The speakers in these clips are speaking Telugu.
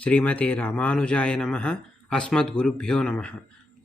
శ్రీమతే రామానుజాయ నమ అస్మద్గురుభ్యో నమ.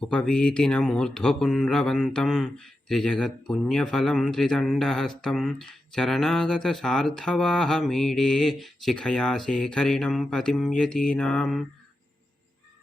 ఉపవీతినమూర్ధ్వపుండ్రవంతం త్రిజగత్పుణ్యఫలం త్రిదండహస్తం శరణాగత శరణాగతసార్ధవాహమీడే శిఖయా శేఖరిణం పతిం యతీనాం.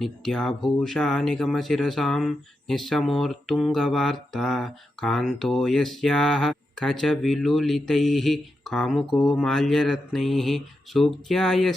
నిత్యాభూషా నిగమశిరసాం నిస్సమోర్తుంగవార్తా కాంతో కచ కచవిలులితైः కాముకో మాల్యరత్నైः సూక్త్या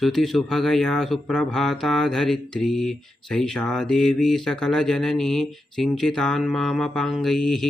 యస్యాः శృతిసుభగయా సుప్రభాతా ధరిత్రీ సైషా దేవీ సకలజననీ సించితాన్మామపాంగైः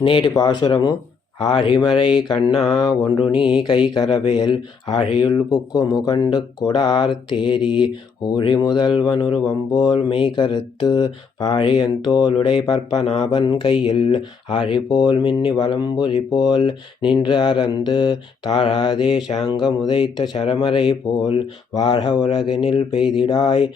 నేటి పాశురము ஆழிமறை கண்ணா ஒன்று நீ கை கரவேல் ஆழியுள் புக்கு முகண்டு கொடார் தேரி ஊழி முதல்வனுரு வம்போல் மெய் கருத்து பாழியன் தோளுடை பற்பநாபன் கையில் அழிபோல் மின்னி வலம்புரி போல் நின்று அறந்து தாழாதே சாங்கம் உதைத்த சரமரை போல் வாழ உலகினில் பெய்திடாய்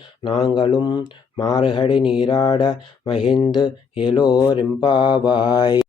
நாங்களும் மாறுகடி நீராட மகிழ்ந்து எலோரிம்பாவாய்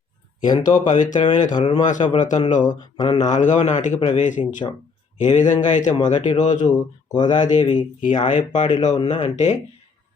ఎంతో పవిత్రమైన ధనుర్మాస వ్రతంలో మనం నాలుగవ నాటికి ప్రవేశించాం. ఏ విధంగా అయితే మొదటి రోజు గోదాదేవి ఈ ఆయప్పాడిలో ఉన్న అంటే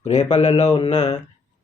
రేపల్లలో ఉన్న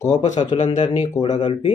గోప సతులందరినీ కూడగలిపి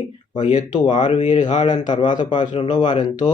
ఎత్తు వారు వీరుగాలని తర్వాత పాసురంలో వారెంతో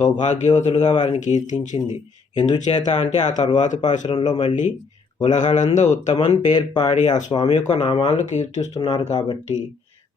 సౌభాగ్యవతులుగా వారిని కీర్తించింది. ఎందుచేత అంటే ఆ తర్వాత పాసురంలో మళ్ళీ ఉలగలంద ఉత్తమన్ పేర్పాడి ఆ స్వామి యొక్క నామాలను కీర్తిస్తున్నారు కాబట్టి.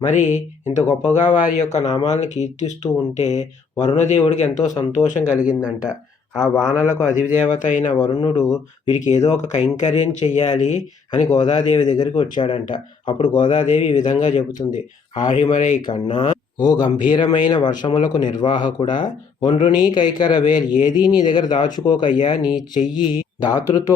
మరి ఇంత గొప్పగా వారి యొక్క నామాలను కీర్తిస్తూ ఉంటే వరుణదేవుడికి ఎంతో సంతోషం కలిగిందంట. ఆ వానలకు అధిదేవత అయిన వరుణుడు వీరికి ఏదో ఒక కైంకర్యం చెయ్యాలి అని గోదాదేవి దగ్గరికి వచ్చాడంట. అప్పుడు గోదాదేవి ఈ విధంగా చెబుతుంది. ఆడిమరై కన్నా ఓ గంభీరమైన వర్షములకు నిర్వాహకుడా ఒండ్రుని కైకరవేల్ ఏదీ నీ దగ్గర దాచుకోకయ్యా నీ చెయ్యి దాతృత్వ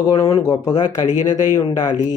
గుణమును గొప్పగా కలిగినదై ఉండాలి.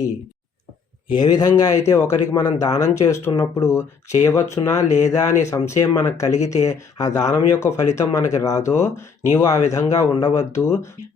ఏ విధంగా అయితే ఒకరికి మనం దానం చేస్తున్నప్పుడు చేయవచ్చునా లేదా అనే సంశయం మనకు కలిగితే ఆ దానం యొక్క ఫలితం మనకి రాదో నీవు ఆ విధంగా ఉండవద్దు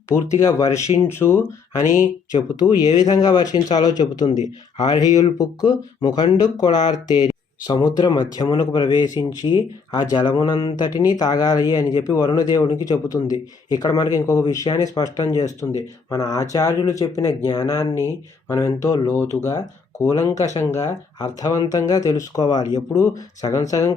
పూర్తిగా వర్షించు అని చెబుతూ ఏ విధంగా వర్షించాలో చెబుతుంది. ఆర్హియుల్ పుక్ ముఖండు కొడార్తేరి. సముద్ర మధ్యమునకు ప్రవేశించి ఆ జలమునంతటినీ తాగాలి అని చెప్పి వరుణదేవునికి చెబుతుంది. ఇక్కడ మనకి ఇంకొక విషయాన్ని స్పష్టం చేస్తుంది. మన ఆచార్యులు చెప్పిన జ్ఞానాన్ని మనం ఎంతో లోతుగా కూలంకషంగా అర్థవంతంగా తెలుసుకోవాలి. ఎప్పుడు సగం సగం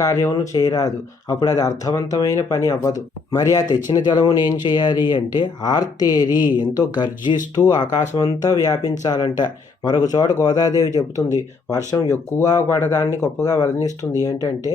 కార్యములు చేయరాదు. అప్పుడు అది అర్థవంతమైన పని అవ్వదు. మరి ఆ తెచ్చిన జలమును ఏం చేయాలి అంటే ఆర్తేరి ఎంతో గర్జిస్తూ ఆకాశమంతా వ్యాపించాలంట. మరొక చోట గోదాదేవి చెబుతుంది వర్షం ఎక్కువ పడదాన్ని గొప్పగా వర్ణిస్తుంది. ఏంటంటే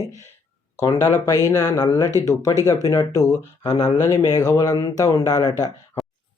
కొండలపైన నల్లటి దుప్పటి కప్పినట్టు ఆ నల్లని మేఘములంతా ఉండాలట.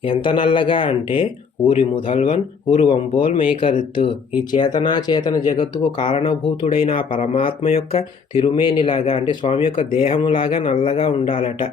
ఎంత నల్లగా అంటే ఊరి ముదల్వన్ ఊరు వంబోల్ మేకరుత్తు. ఈ చేతనా చేతన జగత్తుకు కారణభూతుడైన ఆ పరమాత్మ యొక్క తిరుమేనిలాగా అంటే స్వామి యొక్క దేహములాగా నల్లగా ఉండాలట.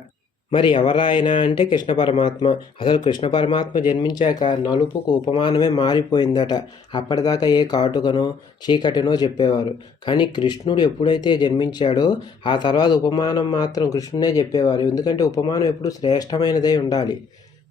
మరి ఎవరాయనా అంటే కృష్ణ పరమాత్మ. అసలు కృష్ణ పరమాత్మ జన్మించాక నలుపుకు ఉపమానమే మారిపోయిందట. అప్పటిదాకా ఏ కాటుకనో చీకటినో చెప్పేవారు. కానీ కృష్ణుడు ఎప్పుడైతే జన్మించాడో ఆ తర్వాత ఉపమానం మాత్రం కృష్ణునే చెప్పేవారు. ఎందుకంటే ఉపమానం ఎప్పుడు శ్రేష్టమైనదై ఉండాలి.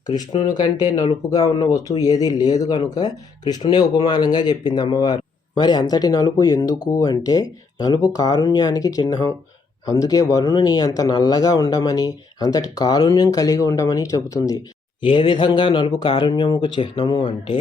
కృష్ణుని కంటే నలుపుగా ఉన్న వస్తువు ఏదీ లేదు కనుక కృష్ణునే ఉపమానంగా చెప్పింది అమ్మవారు. మరి అంతటి నలుపు ఎందుకు అంటే నలుపు కారుణ్యానికి చిహ్నం. అందుకే వరుణుని అంత నల్లగా ఉండమని అంతటి కారుణ్యం కలిగి ఉండమని చెబుతుంది. ఏ విధంగా నలుపు కారుణ్యముకు చిహ్నము అంటే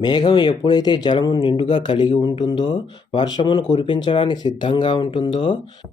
మేఘం ఎప్పుడైతే జలము నిండుగా కలిగి ఉంటుందో వర్షమును కురిపించడానికి సిద్ధంగా ఉంటుందో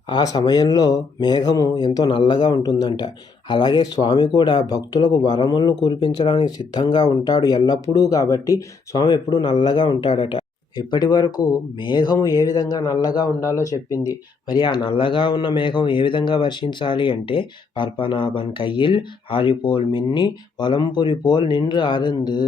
ఆ సమయంలో మేఘము ఎంతో నల్లగా ఉంటుందంట. అలాగే స్వామి కూడా భక్తులకు వరములను కురిపించడానికి సిద్ధంగా ఉంటాడు ఎల్లప్పుడూ కాబట్టి స్వామి ఎప్పుడూ నల్లగా ఉంటాడట. ఇప్పటి వరకు మేఘము ఏ విధంగా నల్లగా ఉండాలో చెప్పింది. మరి ఆ నల్లగా ఉన్న మేఘం ఏ విధంగా వర్షించాలి అంటే పర్పనాభన్ కయ్యిల్ ఆరిపోల్ మిన్ని వలంపురి పోల్ నిన్ను అరుందు.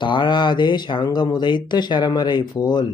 తాళాదే శాంగముదైత శరమరై పోల్.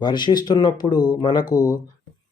వర్షిస్తున్నప్పుడు మనకు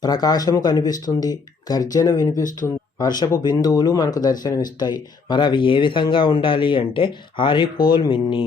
ప్రకాశము కనిపిస్తుంది గర్జన వినిపిస్తుంది. వర్షపు బిందువులు మనకు దర్శనమిస్తాయి. మరి అవి ఏ విధంగా ఉండాలి అంటే ఆరిపోల్ మిన్ని.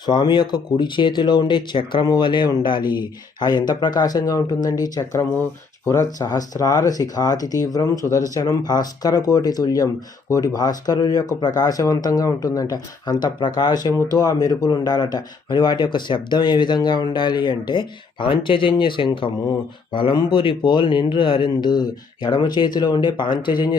స్వామి యొక్క కుడి చేతిలో ఉండే చక్రము వలె ఉండాలి. ఆ ఎంత ప్రకాశంగా ఉంటుందండి చక్రము? పురత్సహస్రార శిఖాతి తీవ్రం సుదర్శనం భాస్కర కోటి తుల్యం కోటి భాస్కరుల యొక్క ప్రకాశవంతంగా ఉంటుందంట. అంత ప్రకాశముతో ఆ మెరుపులు ఉండాలట మరి వాటి యొక్క శబ్దం ఏ విధంగా ఉండాలి అంటే పాంచజన్య శంఖము వలంబురి పోల్ నిండ్రు అరిందు ఎడమ చేతిలో ఉండే పాంచజన్య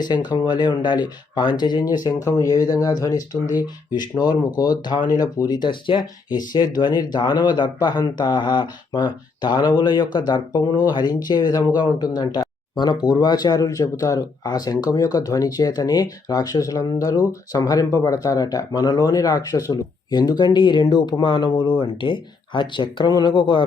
శంఖం వలె ఉండాలి. పాంచజన్య శంఖము ఏ విధంగా ధ్వనిస్తుంది? విష్ణోర్ముఖోద్ధానిల పూరితస్య ఎస్సే ధ్వని దానవ దర్పహంతాహ మా దానవుల యొక్క దర్పమును హరించే విధముగా ఉంటుందంట. మన పూర్వాచార్యులు చెబుతారు ఆ శంఖం యొక్క ధ్వని చేతనే రాక్షసులందరూ సంహరింపబడతారట మనలోని రాక్షసులు. ఎందుకండి ఈ రెండు ఉపమానములు అంటే? ఆ చక్రమునకు ఒక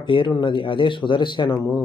పేరున్నది అదే సుదర్శనము.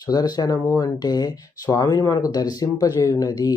సుదర్శనము అంటే స్వామిని మనకు దర్శింపజేయునది.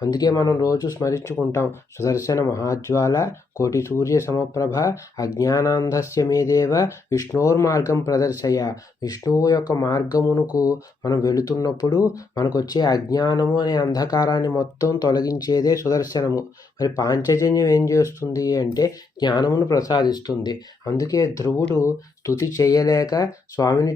అందుకే మనం రోజు స్మరించుకుంటాం సుదర్శన మహాజ్వాల కోటి సూర్య సమప్రభ అజ్ఞానాంధస్య మేదేవ విష్ణోర్మార్గం ప్రదర్శయ. విష్ణువు యొక్క మార్గమునకు మనం వెళుతున్నప్పుడు మనకు వచ్చే అజ్ఞానము అనే అంధకారాన్ని మొత్తం తొలగించేదే సుదర్శనము. మరి పాంచజన్యం ఏం చేస్తుంది అంటే జ్ఞానమును ప్రసాదిస్తుంది. అందుకే ధ్రువుడు స్తుతి చేయలేక స్వామిని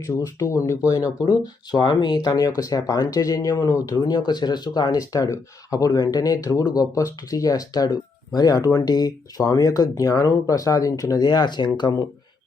చూస్తూ ఉండిపోయినప్పుడు స్వామి తన యొక్క పాంచజన్యమును ధ్రువుని యొక్క శిరస్సుకు ఆనిస్తాడు. అప్పుడు వెంటనే ధ్రువుడు గొప్ప స్థుతి చేస్తాడు. మరి అటువంటి స్వామి యొక్క జ్ఞానం ప్రసాదించున్నదే ఆ శంఖము.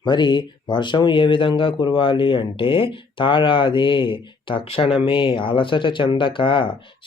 మరి వర్షం ఏ విధంగా కురవాలి అంటే తాళాదే తక్షణమే అలసట చెందక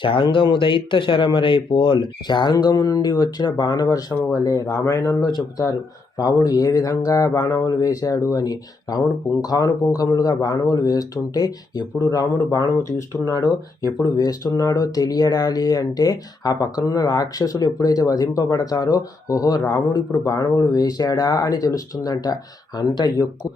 శాంగముదైత్త శరమరై పోల్. శాంగము నుండి వచ్చిన బాణవర్షము వలె రామాయణంలో చెబుతారు రాముడు ఏ విధంగా బాణములు వేశాడు అని. రాముడు పుంఖానుపుంఖములుగా బాణములు వేస్తుంటే ఎప్పుడు రాముడు బాణము తీస్తున్నాడో ఎప్పుడు వేస్తున్నాడో తెలియడాలి అంటే ఆ పక్కనున్న రాక్షసులు ఎప్పుడైతే వధింపబడతారో ఓహో రాముడు ఇప్పుడు బాణములు వేశాడా అని తెలుస్తుందంట. అంత ఎక్కువ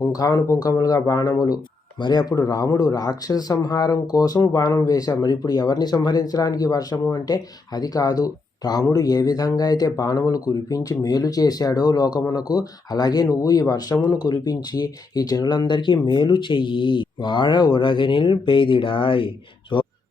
పుంఖానుపుంఖములుగా బాణములు. మరి అప్పుడు రాముడు రాక్షస సంహారం కోసం బాణం వేశాడు. మరి ఇప్పుడు ఎవరిని సంహరించడానికి వర్షము అంటే అది కాదు. రాముడు ఏ విధంగా అయితే బాణములు కురిపించి మేలు చేశాడో లోకమునకు అలాగే నువ్వు ఈ వర్షమును కురిపించి ఈ జనులందరికీ మేలు చెయ్యి. వాడ ఉరగనిల్ పేదిడాయ్.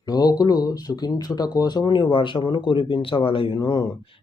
లోకులు సుఖించుట కోసము నీ వర్షమును కురిపించవలయును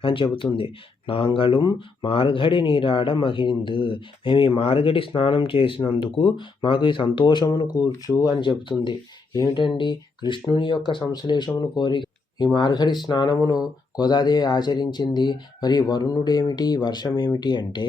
అని చెబుతుంది. నాంగళం మార్గడి నీరాడ మహిందు మేము ఈ మార్గడి స్నానం చేసినందుకు మాకు ఈ సంతోషమును కూర్చు అని చెబుతుంది. ఏమిటండి? కృష్ణుని యొక్క సంశ్లేషమును కోరిక ఈ మారుసడి స్నానమును గోదాదేవి ఆచరించింది. మరి వరుణుడేమిటి? వర్షం ఏమిటి అంటే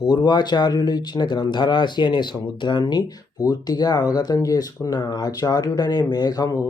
పూర్వాచార్యులు ఇచ్చిన గ్రంథరాశి అనే సముద్రాన్ని పూర్తిగా అవగతం చేసుకున్న ఆచార్యుడనే మేఘము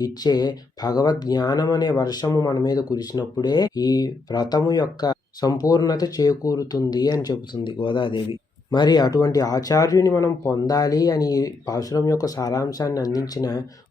ఇచ్చే భగవద్ జ్ఞానం అనే వర్షము మన మీద కురిసినప్పుడే ఈ వ్రతము యొక్క సంపూర్ణత చేకూరుతుంది అని చెబుతుంది గోదాదేవి. మరి అటువంటి ఆచార్యుని మనం పొందాలి అని పాశురం యొక్క సారాంశాన్ని అందించిన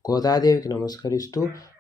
గోదాదేవికి నమస్కరిస్తూ